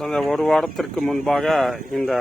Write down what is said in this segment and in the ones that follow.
கடந்த ஒரு வாரத்திற்கு முன்பாக இந்த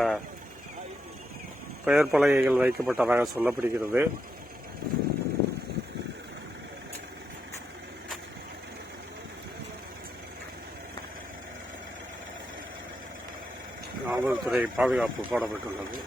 பெயர் பலகைகள் வைக்கப்பட்டதாக சொல்லப்படுகிறது. காவல்துறை பாதுகாப்பு போடப்பட்டுள்ளது.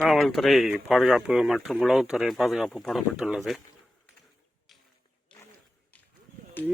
காவல்துறை பாதுகாப்பு மற்றும் உளவுத்துறை பாதுகாப்பு போடப்பட்டுள்ளது.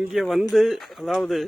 இங்கே வந்து அதாவது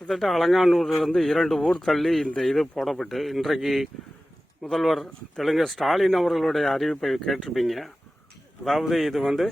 கிட்டத்தட்ட அலங்கானூர்லேருந்து இரண்டு ஊர் தள்ளி இந்த இது போடப்பட்டு இன்றைக்கு முதல்வர் தெலுங்கு ஸ்டாலின் அவர்களுடைய அறிவிப்பை கேட்டிருப்பீங்க. அதாவது இது வந்து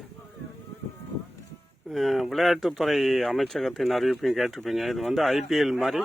விளையாட்டுத்துறை அமைச்சகத்தின் அறிவிப்பையும் கேட்டிருப்பீங்க. இது வந்து ஐபிஎல் மாதிரி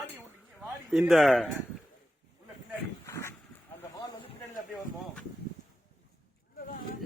இந்த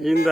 இந்த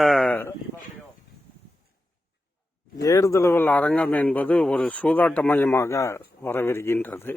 ஏறுதழுவல் அரங்கம் என்பது ஒரு சூதாட்ட மையமாக வரவிருக்கின்றது.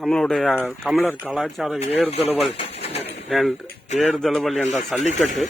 நம்மளுடைய தமிழர் கலாச்சார ஏறுதழுவல் ஏறுதழுவல் என்ற சல்லிக்கட்டு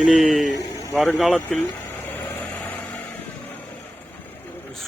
இனி வருங்காலத்தில்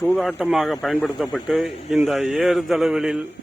சூதாட்டமாக பயன்படுத்தப்பட்டு இந்த ஏறுதழுவலில்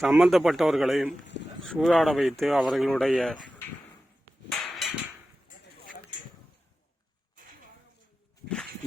சம்பந்தப்பட்டவர்களையும் சூதாட வைத்து அவர்களுடைய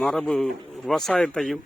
மரபு விவசாயத்தையும்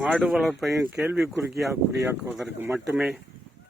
மாடு வளர்ப்பையும் கேள்விக்குறுக்கியாக்குறியாக்குவதற்கு மட்டுமே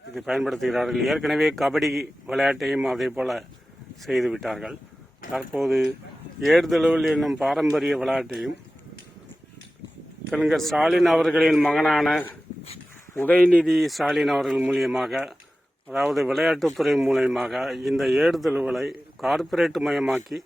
இது பயன்படுத்துகிறார்கள். ஏற்கனவே கபடி விளையாட்டையும் அதே போல செய்து விட்டார்கள் தற்போது ஏறுதழுவல் என்னும் பாரம்பரிய விளையாட்டையும் கலைஞர் ஸ்டாலின் அவர்களின் மகனான உதயநிதி ஸ்டாலின் அவர்கள் மூலியமாக அதாவது விளையாட்டுத்துறை மூலயமாக இந்த ஏறுதழுவலை கார்ப்பரேட் மயமாக்கி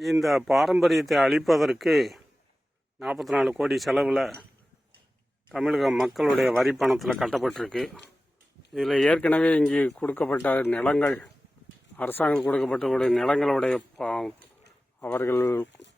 இந்த பாரம்பரியத்தை அழிப்பதற்கு நாற்பத்தி நாலு கோடி செலவில் தமிழக மக்களுடைய வரி பணத்தில் கட்டப்பட்டிருக்கு. இதில் ஏற்கனவே இங்கே கொடுக்கப்பட்ட நிலங்கள் அரசாங்கம் கொடுக்கப்பட்டக்கூடிய நிலங்களுடைய ப- அவர்கள்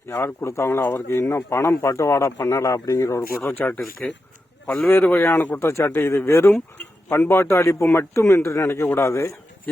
யார் கொடுத்தாங்களோ அவருக்கு இன்னும் பணம் பட்டுவாடா பண்ணலை அப்படிங்கிற ஒரு குற்றச்சாட்டு இருக்குது பல்வேறு வகையான குற்றச்சாட்டு. இது வெறும் பண்பாட்டு அழிப்பு மட்டும் என்று நினைக்கக்கூடாது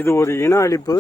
இது ஒரு இன அழிப்பு.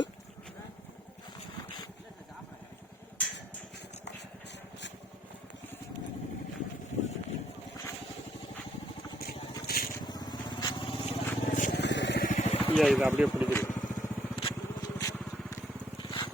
ஐயா இது அப்படியே பிடிக்குது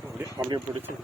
அப்படியே அப்படியே பிடிச்சி.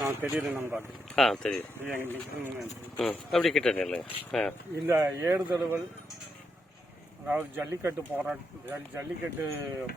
நான் தெரியல நான் பார்க்குறேன் ஆ தெரியுது. ஐயா, இங்க நிக்கணும். ம் அப்படி கிட்ட நில்லுங்க. இந்த ஏறுதழுவல் அதாவது ஜல்லிக்கட்டு போராட்ட ஜல்லிக்கட்டு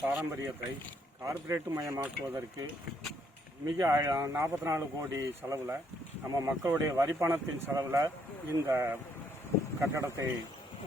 பாரம்பரியத்தை கார்ப்பரேட் மயமாக்குவதற்கு மிக நாற்பத்தி நாலு கோடி செலவில் நம்ம மக்களுடைய வரிப்பணத்தின் செலவில் இந்த கட்டடத்தை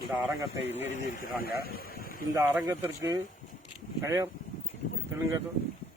இந்த அரங்கத்தை நிறுவியிருக்கிறாங்க. இந்த அரங்கத்திற்கு பெயர் தெலுங்கர்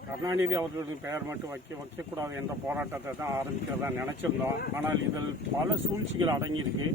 கருணாநிதி அவர்களுடைய பெயர் மட்டும் வைக்க வைக்கக்கூடாது என்ற போராட்டத்தை தான் ஆரம்பிக்கிறதா நினச்சிருந்தோம். ஆனால் இதில் பல சூழ்ச்சிகள் அடங்கியிருக்கு.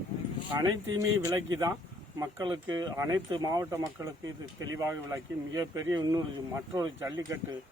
அனைத்தையுமே விலக்கி தான் மக்களுக்கு அனைத்து மாவட்ட மக்களுக்கு இது தெளிவாக விளக்கி மிகப்பெரிய இன்னொரு மற்றொரு ஜல்லிக்கட்டு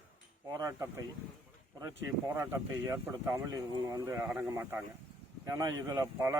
போராட்டத்தை புரட்சி போராட்டத்தை ஏற்படுத்தாமல் இவங்க வந்து அடங்க மாட்டாங்க. ஏன்னா இதில் பல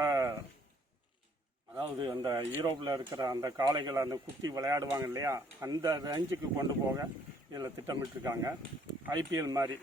அதாவது அந்த யூரோப்பில் இருக்கிற அந்த காளைகள் அந்த குத்தி விளையாடுவாங்க இல்லையா? அந்த ரேஞ்சுக்கு கொண்டு போக இதில் திட்டமிட்டிருக்காங்க. ஐபிஎல் மாதிரி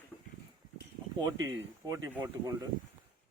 போட்டி போட்டி போட்டுக்கொண்டு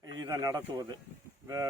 இதை நடத்துவது.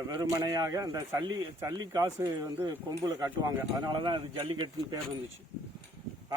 வெறுமனையாக அந்த சல்லி சல்லி காசு வந்து கொம்பில் கட்டுவாங்க. அதனால தான் அது ஜல்லிக்கட்டுன்னு பேர் இருந்துச்சு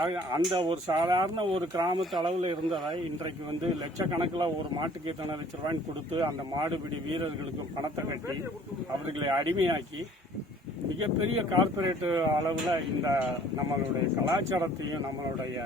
ஆக அந்த ஒரு சாதாரண ஒரு கிராமத்து அளவில் இருந்ததை இன்றைக்கு வந்து லட்சக்கணக்கில் ஒரு மாட்டுக்கு இத்தனை லட்ச ரூபாய்ன்னு கொடுத்து அந்த மாடுபிடி வீரர்களுக்கு பணத்தை கட்டி அவர்களை அடிமையாக்கி மிகப்பெரிய கார்பரேட் அளவில் இந்த நம்மளுடைய கலாச்சாரத்தையும் நம்மளுடைய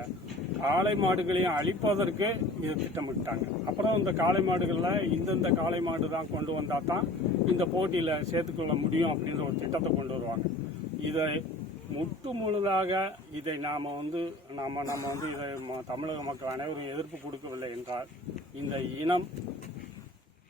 காளை மாடுகளையும் அழிப்பதற்கு இது திட்டமிட்டாங்க. அப்புறம் இந்த காளை மாடுகளில் இந்தந்த காளை மாடு தான் கொண்டு வந்தால் தான் இந்த போட்டியில் சேர்த்துக்கொள்ள முடியும் அப்படின்ற ஒரு திட்டத்தை கொண்டு வருவாங்க. இதை முட்டு முழுதாக இதை நாம் வந்து நாம் நம்ம வந்து இதை ம- தமிழக மக்கள் அனைவரும் எதிர்ப்பு கொடுக்கவில்லை என்றால் இந்த இனம்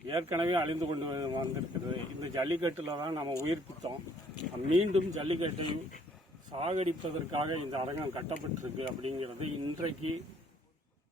ஏற்கனவே அழிந்து கொண்டு வந்திருக்கிறது. இந்த ஜல்லிக்கட்டில் தான் நம்ம உயிர் பித்தோம் மீண்டும் ஜல்லிக்கட்டில் சாகடிப்பதற்காக இந்த அரங்கம் கட்டப்பட்டிருக்கு அப்படிங்கிறது இன்றைக்கு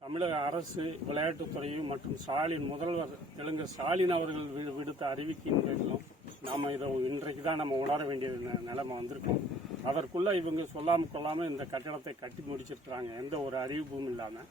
தமிழக அரசு விளையாட்டுத்துறை மற்றும் ஸ்டாலின் முதல்வர் தெலுங்கு ஸ்டாலின் அவர்கள் வி- விடுத்த அறிவிக்கையின் நாம் இதை இன்றைக்கு தான் நம்ம உணர வேண்டிய நிலைமை வந்திருக்கோம். அதற்குள்ள இவங்க சொல்லாமல் கொள்ளாமல் இந்த கட்டடத்தை கட்டி முடிச்சிருக்கிறாங்க. எந்த ஒரு அறிவிப்பும் இல்லாமல்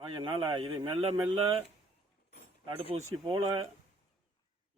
அதனால் இதை மெல்ல மெல்ல தடுப்பூசி போல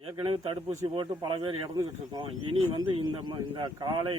ஏற்கனவே தடுப்பூசி போட்டு பல பேர் இறந்துகிட்டு இருக்கோம். இனி வந்து இந்த ம- இந்த காளை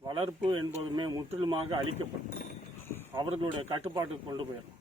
வளர்ப்பு என்பதுமே முற்றிலுமாக அழிக்கப்படும். அவர்களுடைய கட்டுப்பாட்டுக்கு கொண்டு போயிடும்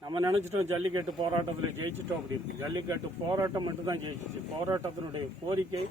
நம்ம நினச்சிட்டோம் ஜல்லிக்கட்டு போராட்டத்தில் ஜெயிச்சிட்டோம் அப்படின்னு. ஜல்லிக்கட்டு போராட்டம் மட்டும்தான் ஜெயிச்சிச்சு. போராட்டத்தினுடைய கோரிக்கை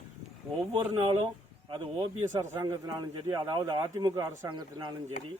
ஒவ்வொரு நாளும் அது ஓபிஎஸ் அரசாங்கத்தினாலும் சரி அதாவது அதிமுக அரசாங்கத்தினாலும் சரி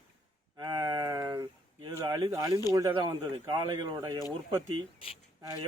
இது அழி அழிந்து கொண்டே தான் வந்தது. காளைகளுடைய உற்பத்தி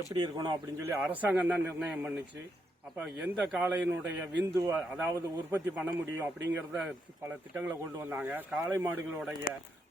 எப்படி இருக்கணும் அப்படின்னு சொல்லி அரசாங்கம் தான் நிர்ணயம் பண்ணுச்சு. அப்போ எந்த காளையினுடைய விந்து அதாவது உற்பத்தி பண்ண முடியும் அப்படிங்கிறத பல திட்டங்களை கொண்டு வந்தாங்க. காளை மாடுகளுடைய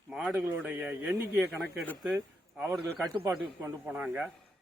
மாடுகளுடைய எண்ணிக்கையை கணக்கெடுத்து அவர்கள் கட்டுப்பாட்டுக்கு கொண்டு போனாங்க.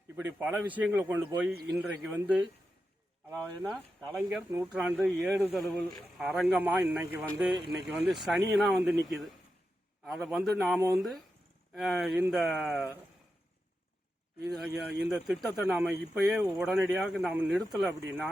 இப்படி பல விஷயங்களை கொண்டு போய் இன்றைக்கு வந்து அதாவதுன்னா கலைஞர் நூற்றாண்டு ஏறுதழுவல் அரங்கமா இன்னைக்கு வந்து இன்னைக்கு வந்து சனினா வந்து நிற்கிது அதை வந்து நாம் வந்து இந்த இது- இந்த திட்டத்தை நாம் இப்பயே உடனடியாக நாம் நிறுத்தலை அப்படின்னா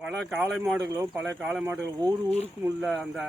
பல காளை மாடுகளும் பல காளை மாடுகள் ஒவ்வொரு ஊருக்கும் உள்ள அந்த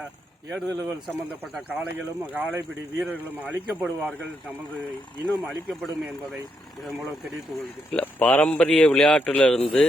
ஏடுதல்கள் சம்பந்தப்பட்ட காளைகளும் காளைப்பிடி வீரர்களும் அழிக்கப்படுவார்கள். நமது இனம் அழிக்கப்படும் என்பதை இதன் மூலம் தெரிவித்துக் கொள்கிறேன். இல்லை பாரம்பரிய விளையாட்டிலிருந்து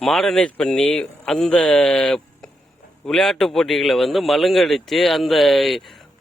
மாடர்னைஸ் பண்ணி அந்த விளையாட்டு போட்டிகளை வந்து மழுங்கடிச்சு அந்த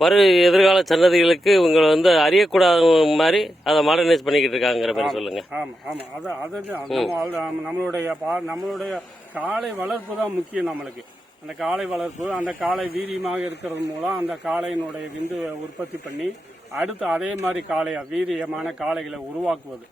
வரு எதிர்கால சன்னதிகளுக்கு இவங்க வந்து அறியக்கூடாத மாதிரி அதை மாடர்னைஸ் பண்ணிக்கிட்டு இருக்காங்கிற சொல்லுங்க. ஆமா ஆமா. அது அது நம்ம ஆள்- நம்மளுடைய பா- நம்மளுடைய காளை வளர்ப்பு தான் முக்கியம் நம்மளுக்கு. அந்த காளை வளர்ப்பு அந்த காளை வீரியமாக இருக்கிறது மூலம் அந்த காளையினுடைய விந்து உற்பத்தி பண்ணி அடுத்து அதே மாதிரி காளைய வீரியமான காளைகளை உருவாக்குவது.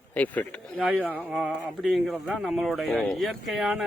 அப்படிங்கிறது தான் நம்மளுடைய இயற்கையான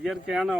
இயற்கையான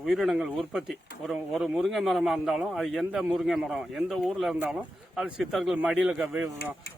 உயிரினங்கள் உற்பத்தி. ஒரு ஒரு முருங்கை மரமாக இருந்தாலும் அது எந்த முருங்கை மரம் எந்த ஊரில் இருந்தாலும் அது சித்தர்கள் மடியில்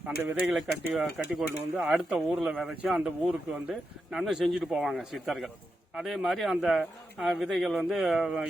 அந்த விதைகளை கட்டி கட்டி கொண்டு வந்து அடுத்த ஊரில் விதைச்சி அந்த ஊருக்கு வந்து நன்மை செஞ்சுட்டு போவாங்க சித்தர்கள். அதே மாதிரி அந்த விதைகள் வந்து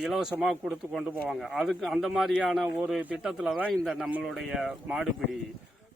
இலவசமாக கொடுத்து கொண்டு போவாங்க. அதுக்கு அந்த மாதிரியான ஒரு திட்டத்தில் தான் இந்த நம்மளுடைய மாடுபிடி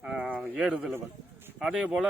ஆ, அதே போல்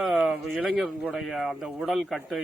இளைஞர்களுடைய அந்த உடல் கட்டை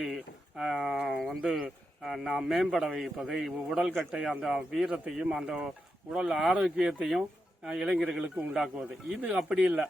வந்து நாம் மேம்பட வைப்பதை. உடல் கட்டை அந்த வீரத்தையும் அந்த உடல் ஆரோக்கியத்தையும் இளைஞர்களுக்கு உண்டாக்குவது. இது அப்படி இல்லை.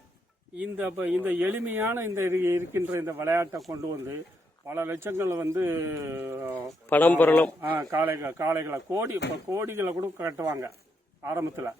இந்த இப்ப இந்த எளிமையான இந்த இது இருக்கின்ற இந்த விளையாட்டை கொண்டு வந்து பல லட்சங்கள் வந்து பணம் பொருளும். ஆ, காளைக காளைகளை கோடி இப்போ கோடிகளை கூட கட்டுவாங்க ஆரம்பத்தில்.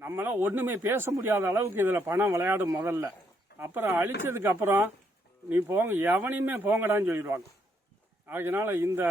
நம்மளாம் ஒன்றுமே பேச முடியாத அளவுக்கு இதில் பணம் விளையாடும் முதல்ல. அப்புறம் அழிச்சதுக்கு அப்புறம் நீ போங்க எவனையுமே போங்கடான்னு சொல்லிடுவாங்க. ஆகையினால இந்த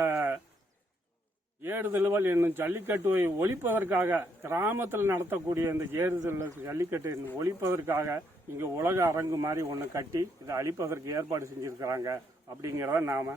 ஏறுதழுவல் என்னும் ஜல்லிக்கட்டுவை ஒழிப்பதற்காக கிராமத்தில் நடத்தக்கூடிய இந்த ஏறுதல் ஜல்லிக்கட்டை ஒழிப்பதற்காக இங்கே உலக அரங்கு மாதிரி ஒன்று கட்டி இதை அழிப்பதற்கு ஏற்பாடு செஞ்சுருக்கிறாங்க அப்படிங்கிறத நாம்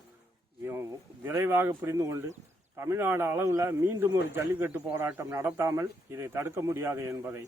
விரைவாக புரிந்து கொண்டு தமிழ்நாடு அளவில் மீண்டும் ஒரு ஜல்லிக்கட்டு போராட்டம் நடத்தாமல் இதை தடுக்க முடியாது என்பதை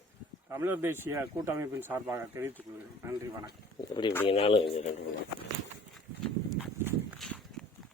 தமிழர் தேசிய கூட்டமைப்பின் சார்பாக தெரிவித்துக் கொள்கிறேன். நன்றி வணக்கம் எப்படி இப்படிங்கனாலும் இது ரெண்டு மூணு.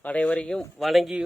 அனைவரையும் வணங்கி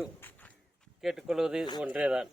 கேட்டுக்கொள்வது ஒன்றேதான்.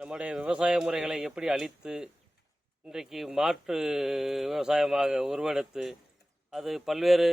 நம்முடைய விவசாய முறைகளை எப்படி அழித்து இன்றைக்கு மாற்று விவசாயமாக உருவெடுத்து அது பல்வேறு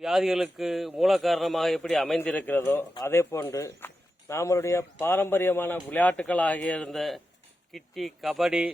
வியாதிகளுக்கு மூல காரணமாக எப்படி அமைந்திருக்கிறதோ அதே போன்று நம்மளுடைய பாரம்பரியமான விளையாட்டுகளாகிய இருந்த கிட்டி கபடி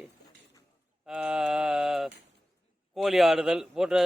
கோழி ஆடுதல் போன்ற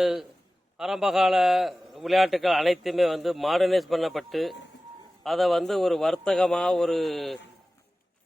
ஆரம்பகால விளையாட்டுகள் அனைத்துமே வந்து மாடர்னைஸ் பண்ணப்பட்டு அதை வந்து ஒரு வர்த்தகமாக ஒரு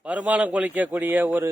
வருமானம் கொளிக்கக்கூடிய ஒரு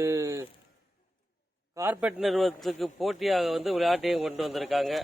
கார்பெட் நிறுவனத்துக்கு போட்டியாக வந்து விளையாட்டையும் கொண்டு வந்திருக்காங்க.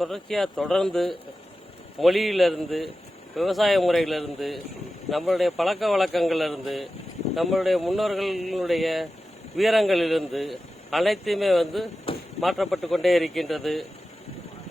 தொடர்ச்சியாக தொடர்ந்து மொழியிலிருந்து விவசாய முறையிலிருந்து நம்மளுடைய பழக்க வழக்கங்கள்லேருந்து நம்மளுடைய முன்னோர்களுடைய வீரங்களிலிருந்து அனைத்துமே வந்து மாற்றப்பட்டு கொண்டே இருக்கின்றது.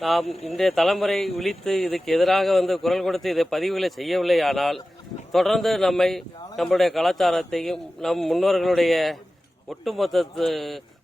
நாம் இன்றைய தலைமுறை விழித்து இதுக்கு எதிராக வந்து குரல் கொடுத்து இதை பதிவுகளை செய்யவில்லை ஆனால் தொடர்ந்து நம்மை நம்முடைய கலாச்சாரத்தையும் நம் முன்னோர்களுடைய ஒட்டுமொத்த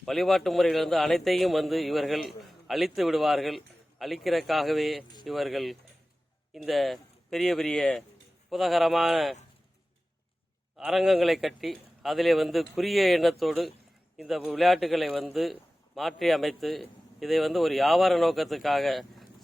வழிபாட்டு முறையிலிருந்து அனைத்தையும் வந்து இவர்கள் அழித்து விடுவார்கள். அழிக்கிறக்காகவே இவர்கள் இந்த பெரிய பெரிய புதகரமான அரங்கங்களை கட்டி அதிலே வந்து குறுகிய எண்ணத்தோடு இந்த விளையாட்டுகளை வந்து மாற்றி அமைத்து இதை வந்து ஒரு வியாபார நோக்கத்துக்காக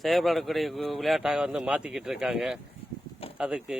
செயல்படக்கூடிய விளையாட்டாக வந்து மாற்றிக்கிட்டு இருக்காங்க. அதுக்கு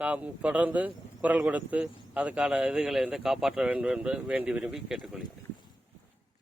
நாம் தொடர்ந்து குரல் கொடுத்து அதுக்கான இதுகளை வந்து காப்பாற்ற வேண்டும் என்று வேண்டி விரும்பி கேட்டுக்கொள்கிறேன்.